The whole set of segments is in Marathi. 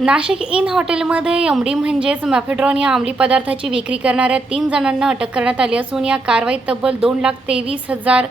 नाशिक इन हॉटेलमध्ये एमडी म्हणजेच मॅफेड्रॉन या अंमली पदार्थाची विक्री करणाऱ्या तीन जणांना अटक करण्यात आली असून या कारवाईत तब्बल दोन लाख तेवीस हजार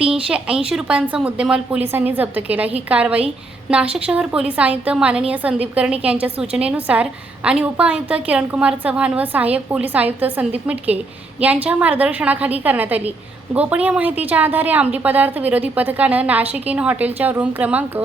तीनशे ऐंशी रुपयांचा मुद्देमाल पोलिसांनी जप्त केला. ही कारवाई नाशिक शहर पोलीस आयुक्त माननीय संदीप कर्णिक यांच्या सूचनेनुसार आणि उपआयुक्त किरणकुमार चव्हाण व सहाय्यक पोलीस आयुक्त संदीप मिटके यांच्या मार्गदर्शनाखाली करण्यात आली. गोपनीय माहितीच्या आधारे अंमली पदार्थ विरोधी पथकानं नाशिक इन हॉटेलच्या रूम क्रमांक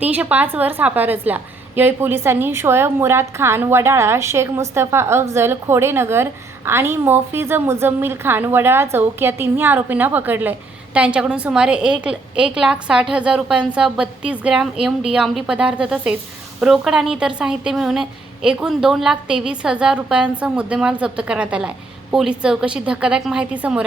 तीनशे पाचवर सापळा रचला. यावेळी पोलिसांनी शोएब मुराद खान वडाळा शेख मुस्तफा अफजल खोडेनगर आणि मोफिज मुजम्मिल खान वडाळा चौक या तिन्ही आरोपींना पकडलंय. त्यांच्याकडून सुमारे एक एक लाख साठ हजार रुपयांचा बत्तीस ग्रॅम एम डी अंमली पदार्थ तसेच रोकड आणि इतर साहित्य मिळून एकूण दोन लाख तेवीस हजार रुपयांचा मुद्देमाल जप्त करण्यात आला आहे पोलीस चौकशीत धक्कादायक माहिती समोर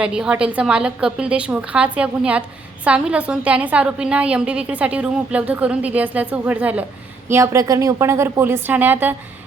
आली. हॉटेलचा मालक कपिल देशमुख हाच या गुन्ह्यात सामील असून त्यानेच आरोपींना एमडी विक्रीसाठी रूम उपलब्ध करून दिली असल्याचं उघड झालं. या प्रकरणी उपनगर पोलीस ठाण्यात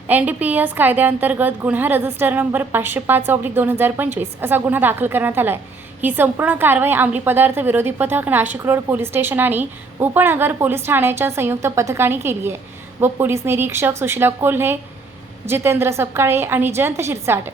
एन डी पी एस कायद्याअंतर्गत गुन्हा रजिस्टर नंबर पाचशे पाच ऑब्लिक दोन हजार पंचवीस असा गुन्हा दाखल करण्यात आला आहे ही संपूर्ण कारवाई अंमली पदार्थ विरोधी पथक नाशिक रोड पोलीस स्टेशन आणि उपनगर पोलीस ठाण्याच्या संयुक्त पथकाने केली आहे व पोलीस निरीक्षक सुशीला कोल्हे जितेंद्र सपकाळे आणि जयंत शिरसाट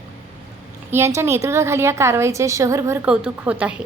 यांच्या नेतृत्वाखाली या कारवाईचे शहरभर कौतुक होत आहे.